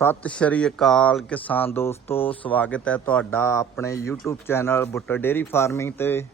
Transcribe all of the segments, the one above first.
ਸਤਿ ਸ਼੍ਰੀ ਅਕਾਲ ਕਿਸਾਨ ਦੋਸਤੋ, ਸਵਾਗਤ ਹੈ ਤੁਹਾਡਾ ਆਪਣੇ YouTube channel Buttar dairy farming ਤੇ।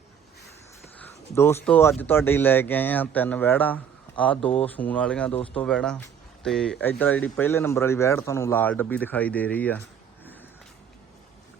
ਦੋਸਤੋ, ਅੱਜ ਤੁਹਾਡੇ ਲਈ ਲੈ ਕੇ ਆਏ ਆ ਤਿੰਨ ਵਹਿੜਾਂ। ਆ ਦੋ ਸੂਣ ਵਾਲੀਆਂ ਦੋਸਤੋ ਵਹਿੜਾਂ ਤੇ ਇਧਰ ਜਿਹੜੀ ਪਹਿਲੇ ਨੰਬਰ ਵਾਲੀ ਵਹਿੜ ਤੁਹਾਨੂੰ ਲਾਲ ਡੱਬੀ ਦਿਖਾਈ ਦੇ ਰਹੀ ਆ।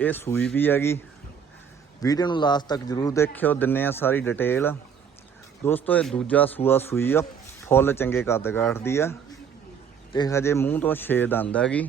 ਇਹ ਸੂਈ ਵੀ ਹੈਗੀ। ਵੀਡੀਓ ਨੂੰ ਲਾਸਟ ਤੱਕ ਜਰੂਰ ਦੇਖਿਓ, ਦਿੰਨੇ ਆ ਸਾਰੀ ਡਿਟੇਲ ਦੋਸਤੋ, ਇਹ ਦੂਜਾ ਸੂਆ ਸੂਈ ਆ, ਫੁੱਲ ਚੰਗੇ ਕੱਦ ਕਾਠਦੀ ਆ। ਤੇ ਹਜੇ ਮੂੰਹ ਤੋਂ ਛੇ ਦੰਦ ਹੈਗੀ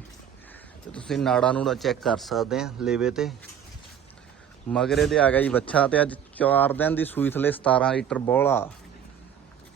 ਤੇ ਤੁਸੀਂ ਨਾੜਾ ਨੂੜਾ ਚੈੱਕ ਕਰ ਸਕਦੇ ਆ, ਲੇਵੇ ਤੇ। ਮਗਰੇ ਦੇ ਆ ਗਿਆ ਜੀ ਬੱਚਾ ਤੇ ਅੱਜ 4 ਦਿਨ ਦੀ ਸੂਈ ਥਲੇ 17 ਲੀਟਰ ਬੋਲਾ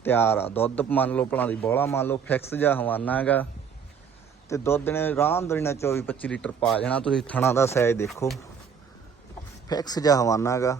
ਤਿਆਰ ਆ। ਦੁੱਧ ਮੰਨ ਲਓ ਭਲਾ ਦੀ ਬੋਲਾ ਮੰਨ ਲਓ ਫਿਕਸ ਜਾਂ ਹਵਾਨਾ ਹੈਗਾ। ਤੇ ਦੁੱਧ ਨੇ ਆਰਾਮ ਨਾਲ 24 25 ਲੀਟਰ ਪਾ ਜਾਣਾ, ਤੁਸੀਂ ਥਣਾ ਦਾ ਸਾਈਜ਼ ਦੇਖੋ। ਫਿਕਸ ਜਾਂ ਹਵਾਨਾ ਹੈਗਾ।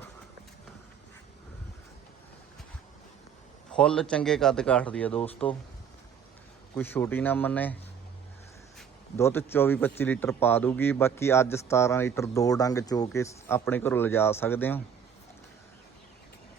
ਫੁੱਲ ਚੰਗੇ ਕੱਦ ਕਾਠਦੀ ਆ ਦੋਸਤੋ। ਕੋਈ ਛੋਟੀ ਨਾ। ਮੰਨੇ ਦੁੱਧ 24 25 ਲੀਟਰ ਪਾ ਦੂਗੀ ਬਾਕੀ ਅੱਜ 17 ਲੀਟਰ ਦੋ ਡੰਗ ਚੋ ਕੇ ਆਪਣੇ ਘਰੋਂ ਲਿਜਾ ਸਕਦੇ ਹੋ।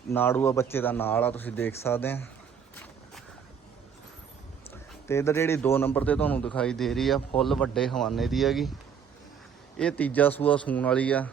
ਨਾੜੂ ਆ ਬੱਚੇ ਦਾ ਨਾਲ ਆ, ਤੁਸੀਂ ਦੇਖ ਸਕਦੇ ਆ। ਤੇ ਇਧਰ ਜਿਹੜੀ 2 ਨੰਬਰ ਤੇ ਤੁਹਾਨੂੰ ਦਿਖਾਈ ਦੇ ਰਹੀ ਆ, ਫੁੱਲ ਵੱਡੇ ਹਵਾਨੇ ਦੀ ਹੈਗੀ। ਇਹ ਤੀਜਾ ਸੂਆ ਸੂਣ ਵਾਲੀ ਆ।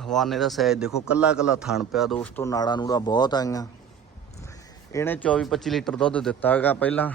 ਹਵਾਨੇ ਦਾ ਸਾਈਜ਼ ਦੇਖੋ ਕੱਲਾ ਕੱਲਾ ਥਣ ਪਿਆ ਦੋਸਤੋ, ਨਾੜਾ ਨੂੜਾ ਬਹੁਤ ਆਈਆਂ। ਇਹਨੇ 24 25 ਲੀਟਰ ਦੁੱਧ ਦਿੱਤਾ ਹੈਗਾ ਪਹਿਲਾਂ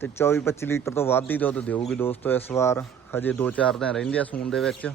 ਤੇ 24 25 ਲੀਟਰ ਤੋਂ ਵੱਧ ਹੀ ਦੁੱਧ ਦੇਊਗੀ ਦੋਸਤੋ ਇਸ ਵਾਰ। ਹਜੇ 2-4 ਦਿਨ ਰਹਿੰਦੇ ਆ ਸੂਣ ਦੇ ਵਿੱਚ।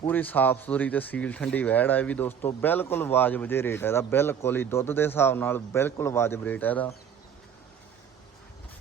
ਪੂਰੀ ਸਾਫ਼ ਸੁਥਰੀ ਤੇ ਸੀਲ ਠੰਡੀ ਵਹਿੜ ਆ ਇਹ ਵੀ ਦੋਸਤੋ। ਬਿਲਕੁਲ ਵਾਜਬ ਜੇ ਰੇਟ ਹੈ ਇਹਦਾ। ਬਿਲਕੁਲ ਹੀ ਦੁੱਧ ਦੇ ਹਿਸਾਬ ਨਾਲ ਬਿਲਕੁਲ ਵਾਜਬ ਰੇਟ ਹੈ ਇਹਦਾ।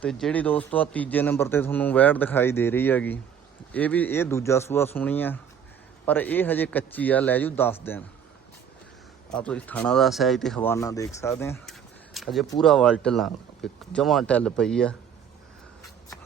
ਤੇ ਜਿਹੜੀ ਦੋਸਤੋ ਆ ਤੀਜੇ ਨੰਬਰ ਤੇ ਤੁਹਾਨੂੰ ਵਹਿੜ ਦਿਖਾਈ ਦੇ ਰਹੀ ਹੈਗੀ, ਇਹ ਵੀ ਇਹ ਦੂਜਾ ਸੂਆ ਸੁਣੀ ਆ। ਪਰ ਇਹ ਹਜੇ ਕੱਚੀ ਆ, ਲੈ ਜੂ 10 ਦਿਨ। ਆ ਤੁਸੀਂ ਥਣਾ ਦਾ ਸਾਈਜ਼ ਤੇ ਹਵਾਨਾ ਦੇਖ ਸਕਦੇ ਆ ਹਜੇ ਪੂਰਾ ਵਾਲ ਢਿੱਲਾ ਜਮਾਂ ਢਿੱਲ ਪਈ ਆ।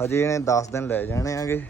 ਹਜੇ ਇਹਨੇ 10 ਦਿਨ ਲੈ ਜਾਣੇ ਆਗੇ।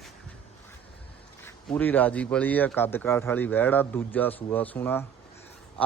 ਪੂਰੀ ਰਾਜੀ ਪਲੀ ਆ, ਕੱਦ ਕਾਠ ਵਾਲੀ ਵਹਿੜ ਆ, ਦੂਜਾ ਸੂਆ ਸੂਣਾ।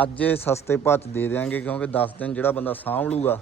ਅੱਜ ਇਹ ਸਸਤੇ ਭਾਅ ਦੇ ਦਿਆਂਗੇ ਕਿਉਂਕਿ 10 ਦਿਨ ਜਿਹੜਾ ਬੰਦਾ ਸਾਂਭ ਲੂਗਾ,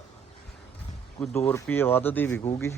ਕੋਈ 2 ਰੁਪਏ ਵੱਧ ਦੀ ਵਿਕੂਗੀ।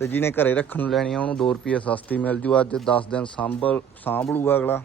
ਤੇ ਜਿਹਨੇ ਘਰੇ ਰੱਖਣ ਨੂੰ ਲੈਣੀ ਆ, ਉਹਨੂੰ 2 ਰੁਪਏ ਸਸਤੀ ਮਿਲ ਜੂ। ਅੱਜ 10 ਦਿਨ ਸੰਭਲ, ਸਾਂਭ ਲੂਗਾ ਅਗਲਾ।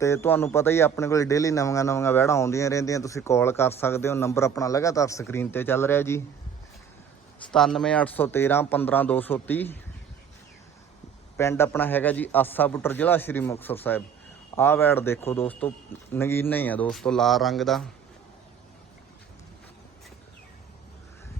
ਤੇ ਤੁਹਾਨੂੰ ਪਤਾ ਹੀ ਆਪਣੇ ਕੋਲ ਡੇਲੀ ਨਵੀਆਂ ਨਵੀਆਂ ਵਹਿੜਾਂ ਆਉਂਦੀਆਂ ਰਹਿੰਦੀਆਂ, ਤੁਸੀਂ ਕਾਲ ਕਰ ਸਕਦੇ ਹੋ ਨੰਬਰ ਆਪਣਾ ਲਗਾਤਾਰ ਸਕਰੀਨ ਤੇ ਚੱਲ ਰਿਹਾ ਜੀ। 97813 15230 ਪਿੰਡ ਆਪਣਾ ਹੈਗਾ ਜੀ ਆਸਾ ਬੁੱਟਰ ਜ਼ਿਲ੍ਹਾ ਸ਼੍ਰੀ ਮੁਕਤਸਰ ਸਾਹਿਬ। ਆਹ ਵੈੜ ਦੇਖੋ ਦੋਸਤੋ, ਨਗੀਨਾ ਹੀ ਆ ਦੋਸਤੋ, ਲਾਲ ਰੰਗ ਦਾ।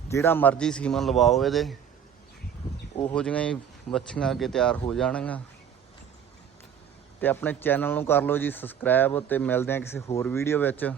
ਜਿਹੜਾ ਮਰਜ਼ੀ ਸੀਮਨ ਲਵਾਓ ਇਹਦੇ, ਉਹੋ ਜਿਹੀਆਂ ਹੀ ਵੱਛੀਆਂ ਅੱਗੇ ਤਿਆਰ ਹੋ ਜਾਣਗੀਆਂ। ਤੇ ਆਪਣੇ ਚੈਨਲ ਨੂੰ ਕਰ ਲਓ ਜੀ ਸਬਸਕ੍ਰਾਈਬ ਤੇ ਮਿਲਦੇ ਆ ਕਿਸੇ ਹੋਰ ਵੀਡੀਓ ਵਿੱਚ।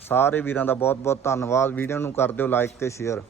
ਸਾਰੇ ਵੀਰਾਂ ਦਾ ਬਹੁਤ ਬਹੁਤ ਧੰਨਵਾਦ। ਵੀਡੀਓ ਨੂੰ ਕਰ ਦਿਓ ਲਾਈਕ ਤੇ ਸ਼ੇਅਰ